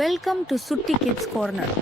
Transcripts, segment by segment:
Welcome to Chutti kids corner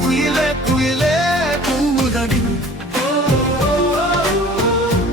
குயிலே குயிலே பூமுதடி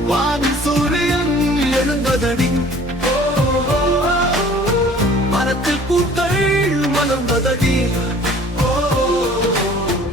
வான் சூரியன் எழுந்ததடி. மரத்தில் பூக்கள் மலர்ந்ததடி.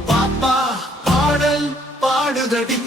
பாப்பா பாடல் பாடுதடி.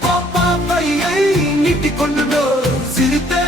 பாப்பா கையை நீட்டிக் கொண்டுதோ சிரித்தே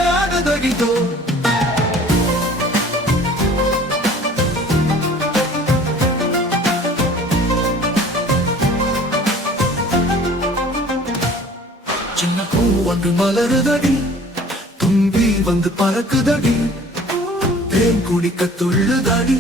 சின்ன பூ வந்து மலருதடி தும்பி வந்து பறக்குதடி தேன் குடிக்க துள்ளுதடி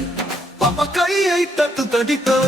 பாப்பா கையை தட்டு தடித்தோ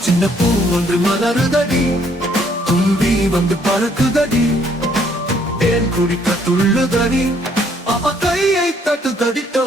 சின்ன பூ ஒன்று மலருதடி தும்பி வந்து பறக்குதடி. தேன் குடிக்க துள்ளுதடி அவ கையை தட்டு தடித்தோ